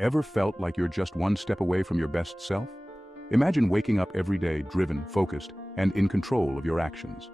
Ever felt like you're just one step away from your best self? Imagine waking up every day driven, focused, and in control of your actions.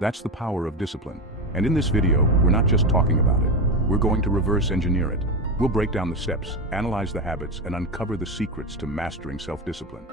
That's the power of discipline. And in this video, we're not just talking about it. We're going to reverse engineer it. We'll break down the steps, analyze the habits, and uncover the secrets to mastering self-discipline.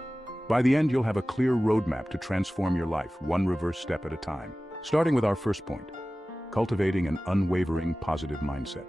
By the end, you'll have a clear roadmap to transform your life, one reverse step at a time. Starting with our first point, cultivating an unwavering positive mindset.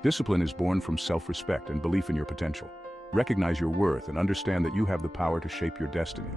Discipline is born from self-respect and belief in your potential. Recognize your worth and understand that you have the power to shape your destiny.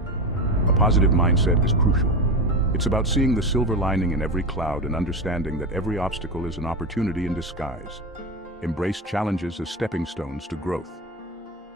A positive mindset is crucial. It's about seeing the silver lining in every cloud and understanding that every obstacle is an opportunity in disguise. Embrace challenges as stepping stones to growth.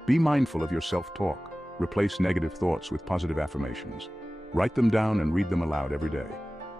Be mindful of your self-talk. Replace negative thoughts with positive affirmations. Write them down and read them aloud every day.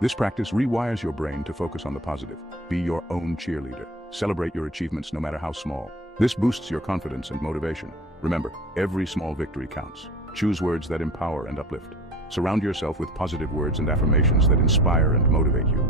This practice rewires your brain to focus on the positive. Be your own cheerleader. Celebrate your achievements no matter how small. This boosts your confidence and motivation. Remember, every small victory counts. Choose words that empower and uplift. Surround yourself with positive words and affirmations that inspire and motivate you.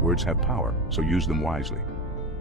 Words have power, so use them wisely.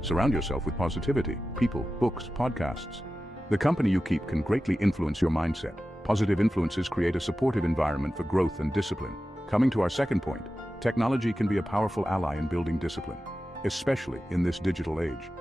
Surround yourself with positivity, people, books, podcasts. The company you keep can greatly influence your mindset. Positive influences create a supportive environment for growth and discipline. Coming to our second point, technology can be a powerful ally in building discipline especially in this digital age.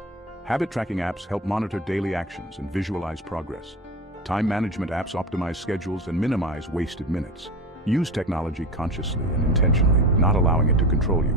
Habit tracking apps help monitor daily actions and visualize progress. Time management apps optimize schedules and minimize wasted minutes. Use technology consciously and intentionally, not allowing it to control you.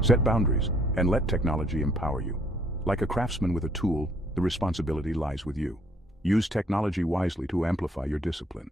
Set boundaries and let technology empower you. Like a craftsman with a tool, the responsibility lies with you. Use technology wisely to amplify your discipline.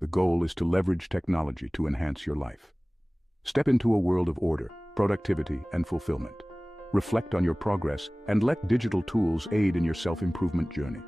The goal is to leverage technology to enhance your life. Step into a world of order, productivity, and fulfillment reflect on your progress, and let digital tools aid in your self-improvement journey.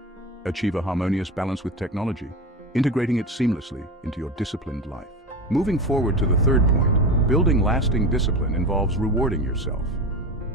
Achieve a harmonious balance with technology, integrating it seamlessly into your disciplined life. Moving forward to the third point, building lasting discipline involves rewarding yourself.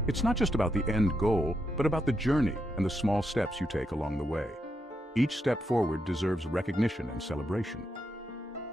It's not just about the end goal, but about the journey and the small steps you take along the way. Each step forward deserves recognition and celebration.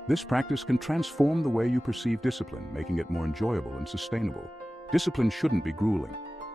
This practice can transform the way you perceive discipline, making it more enjoyable and sustainable. Discipline shouldn't be grueling.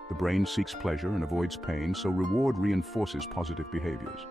The brain seeks pleasure and avoids pain, so reward reinforces positive behaviors.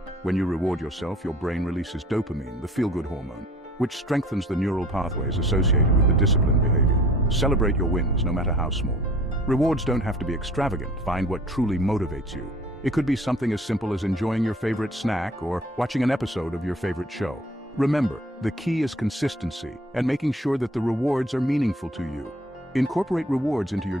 When you reward yourself, your brain releases dopamine, the feel-good hormone, which strengthens the neural pathways associated with the disciplined behavior. Celebrate your wins, no matter how small. Rewards don't have to be extravagant. Find what truly motivates you. It could be something as simple as enjoying your favorite snack or watching an episode of your favorite show. Remember, the key is consistency and making sure that the rewards are meaningful to you. Incorporate rewards into your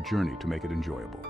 journey to make it enjoyable.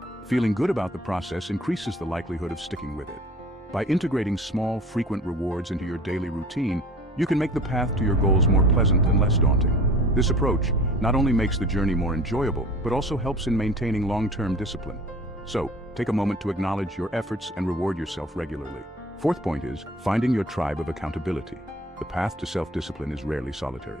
Feeling good about the process increases the likelihood of sticking with it. By integrating small, frequent rewards into your daily routine, you can make the path to your goals more pleasant and less daunting. This approach not only makes the journey more enjoyable, but also helps in maintaining long-term discipline. So, take a moment to acknowledge your efforts and reward yourself regularly. Fourth point is finding your tribe of accountability. The path to self-discipline is rarely solitary.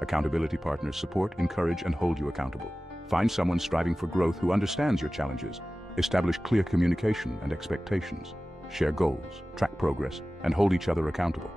Accountability partners support, encourage, and hold you accountable. Find someone striving for growth who understands your challenges. Establish clear communication and expectations. Share goals, track progress, and hold each other accountable.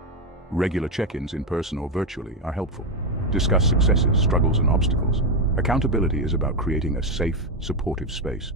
Regular check-ins in person or virtually are helpful. Discuss successes, struggles, and obstacles. Accountability is about creating a safe, supportive space.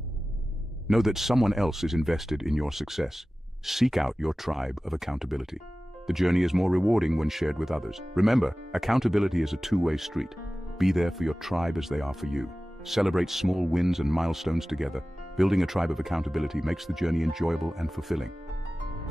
Know that someone else is invested in your success. Seek out your tribe of accountability. The journey is more rewarding when shared with others. Remember, accountability is a two-way street. Be there for your tribe as they are for you. Celebrate small wins and milestones together. Building a tribe of accountability makes the journey enjoyable and fulfilling.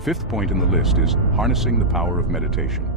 Fifth point in the list is harnessing the power of meditation.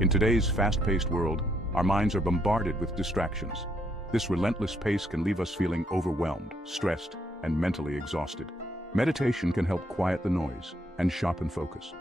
In today's fast-paced world, our minds are bombarded with distractions. This relentless pace can leave us feeling overwhelmed, stressed, and mentally exhausted. Meditation can help quiet the noise and sharpen focus.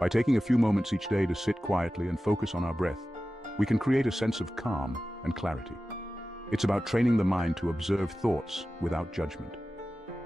By taking a few moments each day to sit quietly and focus on our breath, we can create a sense of calm and clarity. It's about training the mind to observe thoughts without judgment.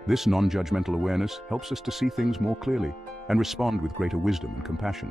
This non-judgmental awareness helps us to see things more clearly and respond with greater wisdom and compassion.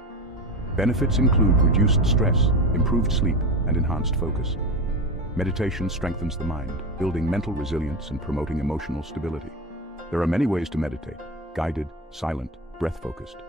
Benefits include reduced stress, improved sleep, and enhanced focus. Meditation strengthens the mind, building mental resilience and promoting emotional stability. There are many ways to meditate, guided, silent, breath-focused.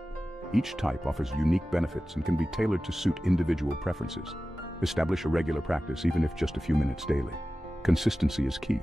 Each type offers unique benefits and can be tailored to suit individual preferences. Establish a regular practice even if just a few minutes daily. Consistency is key.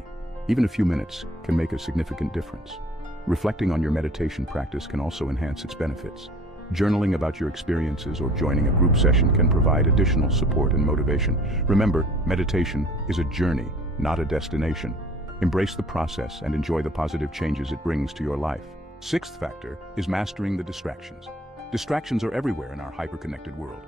Even a few minutes can make a significant difference. Reflecting on your meditation practice can also enhance its benefits. Journaling about your experiences or joining a group session can provide additional support and motivation. Remember, meditation is a journey, not a destination. Embrace the process and enjoy the positive changes it brings to your life. Sixth factor is mastering the distractions. Distractions are everywhere in our hyper-connected world.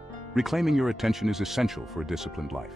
Reclaiming your attention is essential for a disciplined life.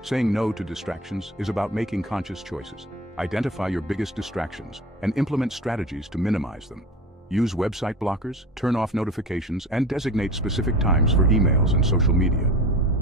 Saying no to distractions is about making conscious choices. Identify your biggest distractions and implement strategies to minimize them. Use website blockers, turn off notifications, and designate specific times for emails and social media.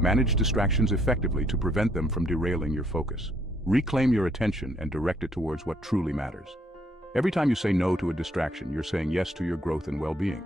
Manage distractions effectively to prevent them from derailing your focus. Reclaim your attention and direct it towards what truly matters. Every time you say no to a distraction, you're saying yes to your growth and well-being.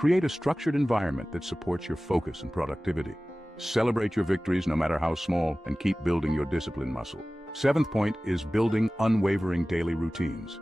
Create a structured environment that supports your focus and productivity. Celebrate your victories no matter how small and keep building your discipline muscle. Seventh point is building unwavering daily routines.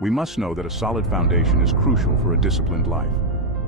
We must know that a solid foundation is crucial for a disciplined life.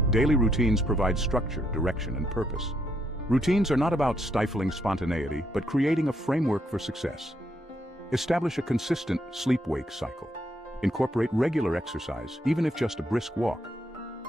Daily routines provide structure, direction, and purpose. Routines are not about stifling spontaneity, but creating a framework for success. Establish a consistent sleep-wake cycle. Incorporate regular exercise, even if just a brisk walk.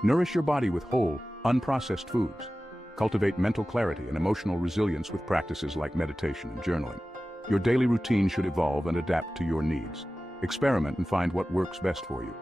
Nourish your body with whole, unprocessed foods. Cultivate mental clarity and emotional resilience with practices like meditation and journaling. Your daily routine should evolve and adapt to your needs. Experiment and find what works best for you.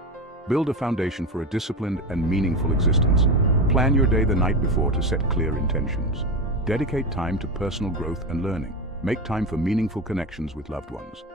Build a foundation for a disciplined and meaningful existence. Plan your day the night before to set clear intentions. Dedicate time to personal growth and learning. Make time for meaningful connections with loved ones.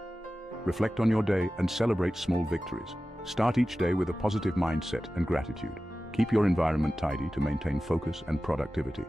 Reflect on your day and celebrate small victories. Start each day with a positive mindset and gratitude. Keep your environment tidy to maintain focus and productivity.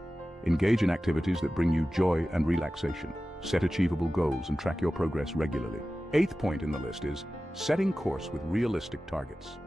Engage in activities that bring you joy and relaxation. Set achievable goals and track your progress regularly. Eighth point in the list is setting course with realistic targets.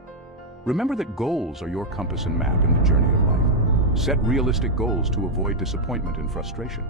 Remember that goals are your compass and map in the journey of life. Set realistic goals to avoid disappointment and frustration.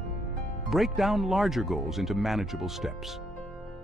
Break down larger goals into manageable steps.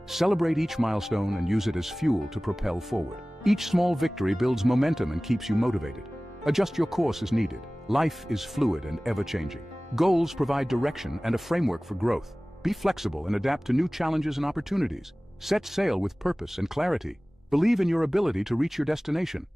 Celebrate each milestone and use it as fuel to propel forward. Each small victory builds momentum and keeps you motivated. Adjust your course as needed. Life is fluid and ever-changing. Goals provide direction and a framework for growth. Be flexible and adapt to new challenges and opportunities. Set sail with purpose and clarity. Believe in your ability to reach your destination.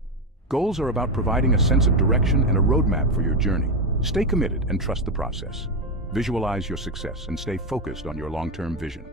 Goals are about providing a sense of direction and a roadmap for your journey. Stay committed and trust the process. Visualize your success and stay focused on your long-term vision.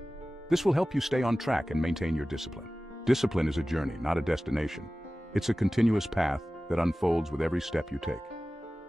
This will help you stay on track and maintain your discipline. Discipline is a journey, not a destination. It's a continuous path that unfolds with every step you take.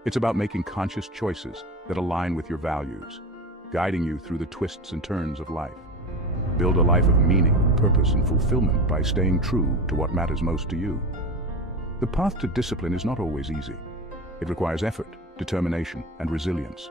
It's about making conscious choices that align with your values, guiding you through the twists and turns of life. Build a life of meaning, purpose, and fulfillment by staying true to what matters most to you. The path to discipline is not always easy. It requires effort, determination, and resilience.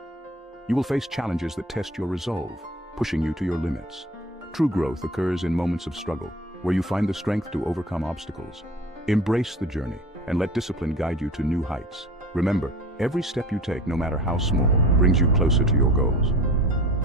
You will face challenges that test your resolve, pushing you to your limits. True growth occurs in moments of struggle, where you find the strength to overcome obstacles. Embrace the journey, and let discipline guide you to new heights. Remember, every step you take, no matter how small, brings you closer to your goals.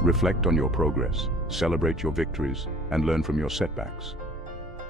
Reflect on your progress, celebrate your victories, and learn from your setbacks.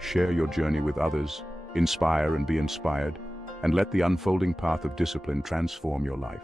Share your journey with others, inspire and be inspired, and let the unfolding path of discipline transform your life.